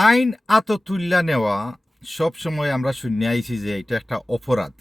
আইন আত তুল্লা নেওয়া, সব সময় আমরা শুনে আইছি যে এটা একটা অপরাধ।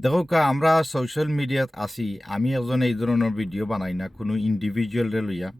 দেখো কা, আমরা সোশ্যাল মিডিয়াত আছি, আমি এজন এই ধরনের ভিডিও বানাই না, কোনো ইন্ডিভিজুয়ালরে লইয়া।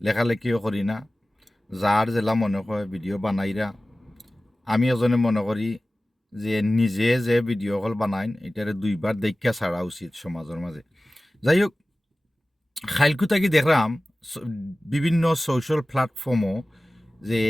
লেখালেখিও করি না যার জেলা মনে হয় ভিডিও বানাইরা আমি এজনে মনে করি যে নিজে যে ভিডিও কল বানাইন এটারে দুইবার দেখা ছাড়া উচিত সমাজের মাঝে যাই হোক খাইলকু থাকি দেখলাম বিভিন্ন সোশ্যাল প্ল্যাটফর্মও যে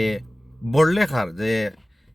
বড়লেখার যে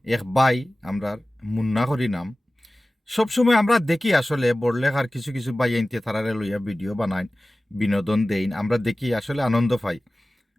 এক বাই আমরার মুন্না করি নাম, সবসময় আমরা দেখি আসলে বড়লেখার কিছু কিছু বাই আনতে তারারে লইয়া ভিডিও বানাইন বিনোদন দেইন, আমরা দেখি আসলে আনন্দ পাই।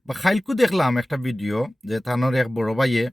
বা খাইলকু দেখলাম একটা ভিডিও যে তানোর এক বড় ভাইয়ে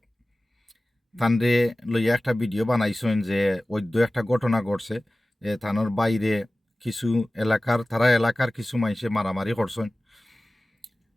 তানরে লইয়া একটা ভিডিও বানাইছেন যে ওইদ্য একটা ঘটনা ঘটছে যে থানোর বাইরে কিছু এলাকার, তারা এলাকার কিছু মানুষে মারামারি করছেন।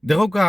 দেখো কা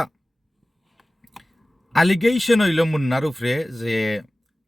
আলিগেশন হইল মুন্নার উপরে যে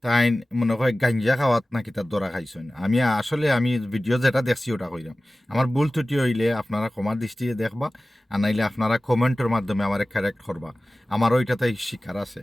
তাই মনে হয় গাঞ্জা খাওয়াত নাকি তার দরা খাইছেন। আমি আসলে আমি ভিডিও যেটা দেখছি ওটা কইলাম। আমার ভুল ত্রুটি হইলে আপনারা ক্ষমার দৃষ্টিতে দেখবা, আর নাইলে আপনারা কমেন্টের মাধ্যমে আমার কারেক্ট করবা। আমার ওইটাতে শিকার আছে।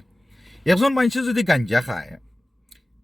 একজন মানুষ যদি গাঞ্জা খায়,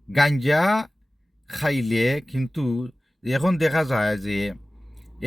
গাঞ্জা খাইলে কিন্তু এখন দেখা যায় যে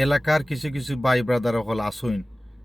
এলাকার কিছু কিছু বাই ব্রাদার হল আসইন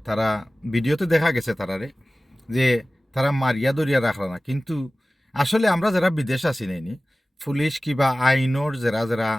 তারা ভিডিওতে দেখা গেছে তারারে, যে তারা মারিয়া দরিয়া রাখলা না। কিন্তু আসলে আমরা যারা বিদেশ আছি নাইনি পুলিশ কিবা আইনর যারা যারা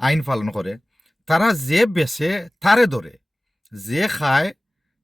আইন পালন করে তারা যে বেছে তারে ধরে যে খায়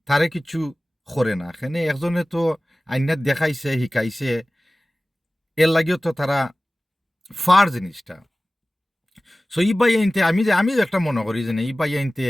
তারে কিছু করে না। এখানে একজনে তো আইনাত দেখাইছে শিকাইছে এর লাগেও তো তারা ফার জিনিসটা সো ই বাই আইনতে আমি যে আমি একটা মনে করি যে না, ই বাই আইনতে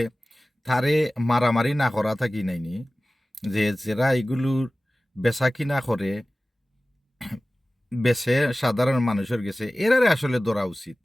তারে মারামারি না করা থাকি নাইনি। যে যারা এগুলোর বেচা কিনা করে বেছে সাধারণ মানুষের গেছে। এরারে আসলে ধরা উচিত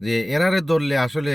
যে এরারে ধরলে আসলে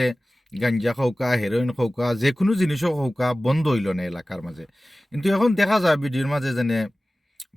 গাঞ্জা খৌকা হেরোইন খৌকা যে কোনো জিনিসও খৌকা বন্ধ হইল না এলাকার মাঝে। কিন্তু এখন দেখা যায় ভিডিওর মাঝে যেনে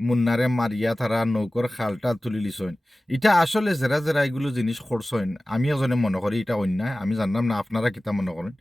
মুন্নারে মারিয়া তারা নৌকর খালটা তুলি লিছইন। এটা আসলে যারা যারা এগুলো জিনিস করছেন আমি এজনে মনে করি এটা অন্যায়। আমি জানলাম না, আপনারা কিতা মনে করেন?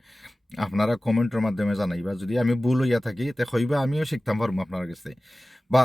আপনারা কমেন্টের মাধ্যমে জানাইবা। যদি আমি ভুল হইয়া থাকি, তে কইবা আমিও শিখতাম পারব আপনার কাছে। বা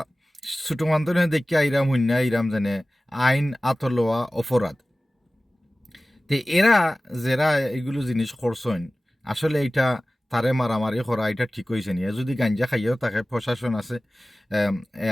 ছোট দেখি আইরাম শূন্য আইরাম যেনে আইন আতলোয়া অপরাধ তে এরা যারা এগুলো জিনিস করছেন আসলে এটা তারে মারামারি করা এটা ঠিক হয়েছে নি। যদি গাঞ্জা খাইয়েও তাকে প্রশাসন আছে।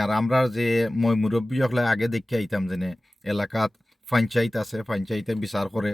আর আমরা যে মই মুরব্বী হলে আগে দেখে আইতাম যেনে এলাকাত পঞ্চায়েত আছে, পঞ্চায়েতে বিচার করে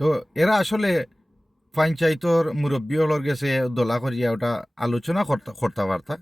তো এরা আসলে পঞ্চায়েতর মুরব্বী হলর গেছে দোলা করিয়া ওটা আলোচনা করতে পারতা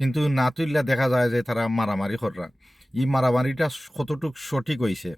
কিন্তু না তুললে দেখা যায় যে তারা মারামারি কররা এই মারামারিটা কতটুক সঠিক হয়েছে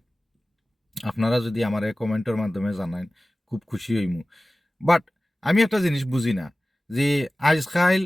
আপনারা যদি আমার কমেন্টের মাধ্যমে জানান খুব খুশি হইমু বাট আমি একটা জিনিস বুঝি না, যে আজকাল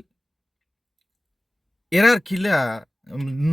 এরার খিলা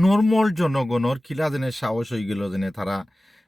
নর্মাল জনগণর খিলা যেনে সাহস হয়ে গেল, যেনে তারা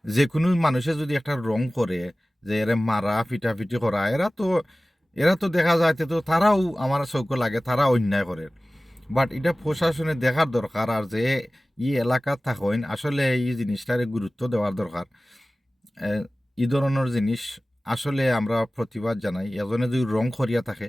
যে কোনো মানুষে যদি একটা রং করে যে এরা মারা পিটাপিটি করা, এরা তো এরা তো দেখা যায় তো তারাও আমার চৌক লাগে তারা অন্যায় করে। বাট এটা প্রশাসনে দেখার দরকার আর যে ই এলাকাত থাকেন, আসলে এই জিনিসটারে গুরুত্ব দেওয়ার দরকার। এই ধরনের জিনিস আসলে আমরা প্রতিবাদ জানাই। এজনে যদি রং করিয়া থাকে,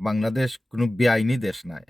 বাংলাদেশ কোনো বেআইনি দেশ নাই,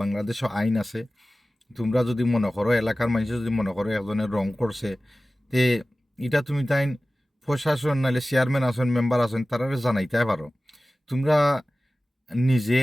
বাংলাদেশও আইন আছে। তোমরা যদি মনে করো, এলাকার মানুষ যদি মনে করো একজনের রং করছে, তে এটা তুমি তাই প্রশাসন নাহলে চেয়ারম্যান আছেন মেম্বার আছেন তারা জানাইতে পারো। তোমরা নিজে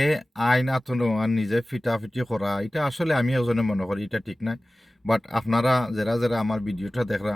আইন আর নিজে ফিটাফিটি করা, এটা আসলে আমি এজনে মনে করি, এটা ঠিক নাই বাট আপনারা যারা যারা আমার ভিডিওটা দেখরা,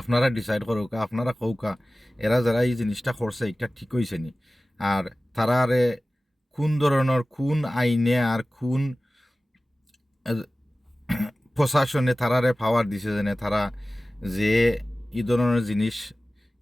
আপনারা ডিসাইড করুকা, আপনারা কৌকা, এরা যারা এই জিনিসটা করছে, এটা ঠিক হয়েছে নি। আর তারারে কোন ধরনের, কোন আইনে আর কোন প্রশাসনে তারারে পাওয়ার দিছে যেনে তারা যে এই ধরনের জিনিস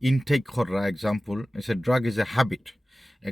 ইনটেক করা এক্সাম্পল সে ড্রাগ ইজ এ হ্যাবিট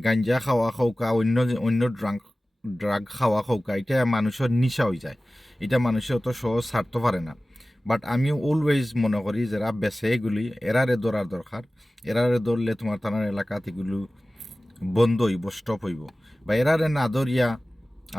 গাঞ্জা খাওয়া খৌকা অন্য অন্য ড্রাগ ড্রাগ খাওয়া খৌকা এটা মানুষের নিশা হয়ে যায়। এটা মানুষের অত সহজ ছাড়তে পারে না। বাট আমি অলওয়েজ মনে করি যারা বেছে এগুলি, এরারে ধরার দরকার। এরারে ধরলে তোমার থানার এলাকাত এগুলো বন্ধ হইব স্টপ হইব। বা এরারে না ধরিয়া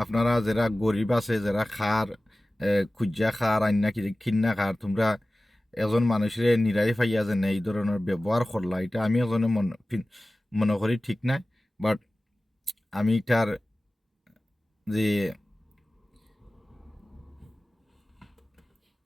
আপনারা যারা গরিব আছে, যারা খার খুজ্জা খার আন্না কিন্না খার, তোমরা এজন মানুষের নিরাই ফাইয়া যে এই ধরনের ব্যবহার করলা এটা আমি এজনে মন- করি ঠিক নাই। বাট আমি এটার যে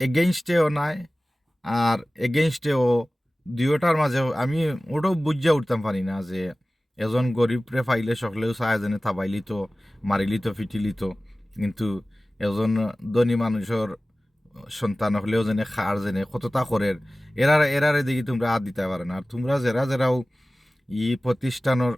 এগেইনস্টেও নাই আর এগেইনস্টেও দুয়োটার মাঝে আমি ওটাও বুঝিয়া উঠতাম পারি না যে এজন গরিবরে ফাইলে সকলেও যেনে থাবাইলি তো মারিলি তো ফিটিলি তো কিন্তু এজন ধনী মানুষের সন্তান হলেও যেনে খার যেনে, কতটা করে এরার, এরারে দেখি তোমরা হাত দিতে পারে না। আর তোমরা যারা যারাও ই প্রতিষ্ঠানের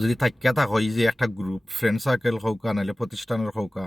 যদি থাকিয়া থাকো এই যে একটা গ্রুপ ফ্রেন্ড সার্কেল হৌকা নাহলে প্রতিষ্ঠানের হৌকা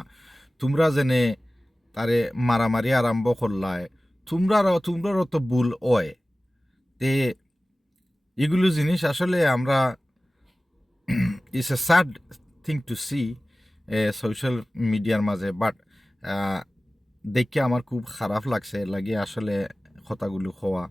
তোমরা যেনে তারে মারামারি আরম্ভ করলায় তোমরারও তোমরারও তো ভুল হয়। তে এগুলো জিনিস আসলে আমরা it's a sad thing to see social মিডিয়ার মাঝে বাট দেখে আমার খুব খারাপ লাগছে, লাগে আসলে কথাগুলো হওয়া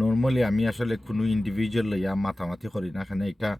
নর্মালি আমি আসলে কোনো ইন্ডিভিজুয়াল লইয়া মাথামাতি করি না, এখানে এটা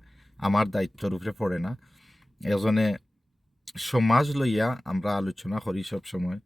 আমার দায়িত্বর উপরে পড়ে না। এজনে সমাজ লইয়া আমরা আলোচনা করি সব সময়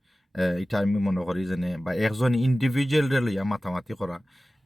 এটা আমি মনে করি যেনে বা একজন ইন্ডিভিজুয়ালরে লইয়া মাথামাতি করা,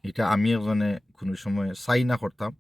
এটা আমি একজনে কোনো সময় চাই না করতাম।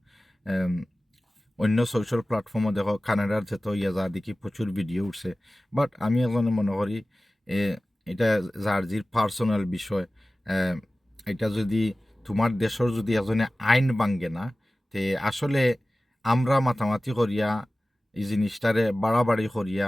অন্য সোশ্যাল প্ল্যাটফর্মে দেখো কানাডার যেত ইয়া যা দেখি প্রচুর ভিডিও উঠছে বাট আমি একজনে মনে করি এটা যার জির পার্সোনাল বিষয় এটা যদি তোমার দেশের যদি এজনে আইন ভাঙ্গে না, তে আসলে আমরা মাতামাতি করিয়া এই জিনিসটারে বাড়াবাড়ি করিয়া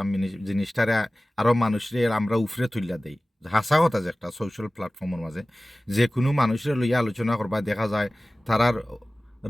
জিনিসটারে আরও মানুষরে আমরা উফরে তুলিয়া দেই। হাসা কথা যে একটা সোশ্যাল প্ল্যাটফর্মের মাঝে যে কোনো মানুষের লইয়া আলোচনা করবা, দেখা যায় তারার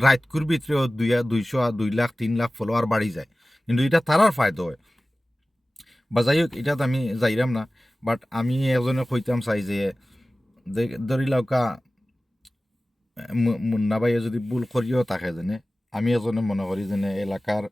রাইতকুর ভিতরেও দুই, দুইশো, দুই লাখ, তিন লাখ ফলোয়ার বাড়ি যায়। কিন্তু এটা তারার ফায়দা হয়। বা যাই হোক, এটা আমি যাইরাম না। বাট আমি এজনে কইতাম চাই যে ধরি লাউকা মুন্না ভাইয়ে যদি ভুল করিও থাকে যেনে, আমি এজনে মনে করি যেনে, এলাকার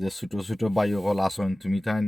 যে ছোট ছোট বায়ুকল আসন, তুমি তাই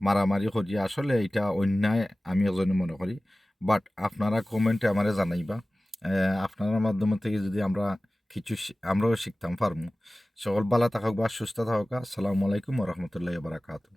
মারামারি করি, আসলে এটা অন্যায় আমি এজনে মনে করি। বাট আপনারা কমেন্টে আমারে জানাইবা। আপনার মাধ্যমে থেকে যদি আমরা কিছু আমরাও শিখতাম পারমু সকল বালা থাকুক বা সুস্থ থাকুক আসসালামু আলাইকুম রহমতুল্লাহ বারাকাতু